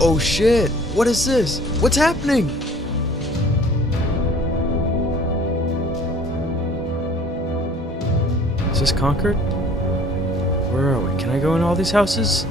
Oh shit! What is this? What's happening? Is this Concord? Where are we? Can I go in all these houses?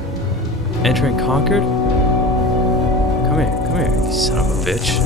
Entering Concord? Come here, come here, you son of a bitch.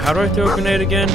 How do I throw a grenade again?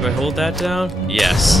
Do I hold that down? Yes.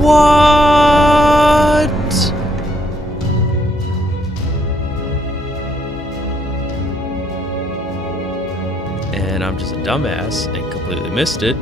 What? And I'm just a dumbass and completely missed it,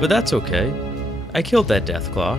but that's okay. I killed that Deathclaw.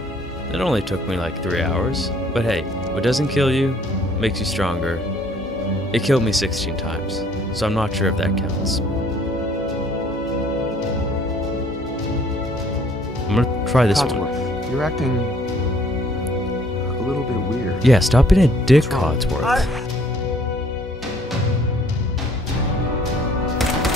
It only took me like three hours. But hey, what doesn't kill you makes you stronger. It killed me 16 times, so I'm not sure if that counts. I'm gonna try this one. Codsworth, you're acting a little bit weird. Yeah, stop being a dick, What's wrong?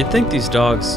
You'd think these dogs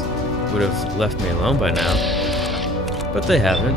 would have left me alone by now, but they haven't.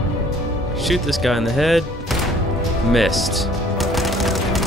Shoot this guy in the head. Missed.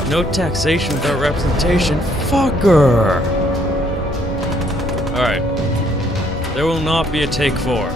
No taxation without representation. Fucker! Alright. There will not be a take four.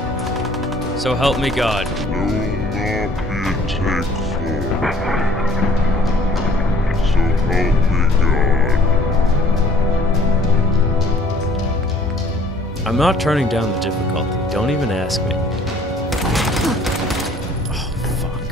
So help me God. There will not be a take four. So help me I'm not turning down the difficulty. Don't even ask me. Oh, fuck.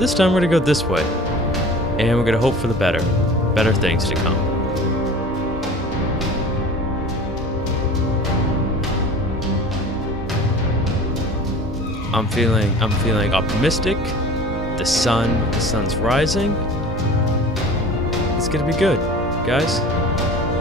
This time we're gonna go this way. And we're gonna hope for the better. Better things to come. I'm feeling I'm feeling optimistic. The sun, the sun's rising. It's gonna be good, guys.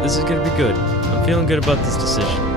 This is gonna be good. I'm feeling good about this decision.